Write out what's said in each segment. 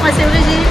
moi c'est Brigitte.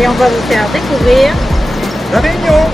Et on va vous faire découvrir la Réunion.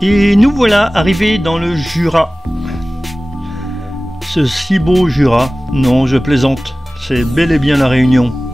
Et nous voilà arrivés dans le Jura. Ce si beau Jura. Non, je plaisante. C'est bel et bien la Réunion.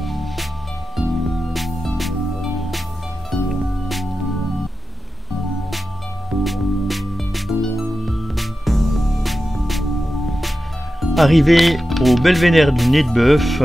Arrivé au Belvédère du Nez de Bœuf,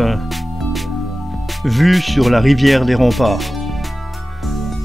vue sur la rivière des remparts.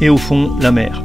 Et au fond, la mer.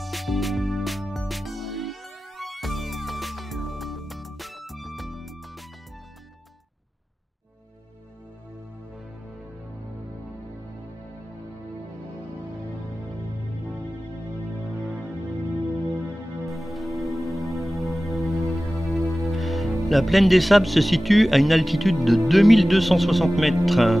La plaine des Sables se situe à une altitude de 2260 mètres.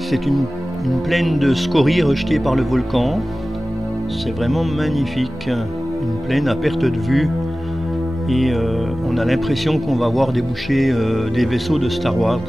C'est une, plaine de scories rejetée par le volcan. C'est vraiment magnifique. Une plaine à perte de vue. Et euh, on a l'impression qu'on va voir déboucher euh, des vaisseaux de Star Wars.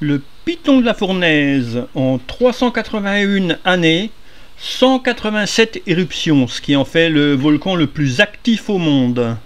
Le Piton de la Fournaise, en 381 années, 187 éruptions, ce qui en fait le volcan le plus actif au monde.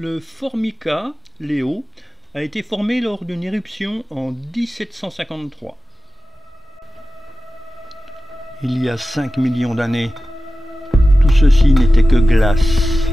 Le Formica, Léo, a été formé lors d'une éruption en 1753. Il y a 5 millions d'années, tout ceci n'était que glace.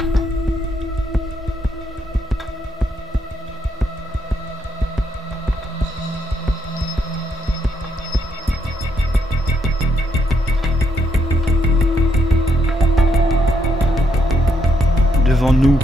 devant nous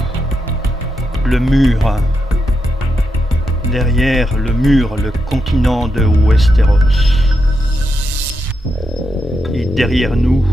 le mur. Derrière le mur, le continent de Westeros. Et derrière nous,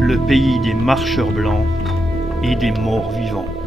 le pays des marcheurs blancs et des morts vivants.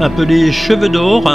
Appelés cheveux d'or.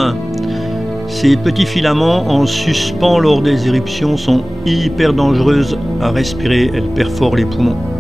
Ces petits filaments en suspens lors des éruptions sont hyper dangereuses à respirer, elles perforent les poumons.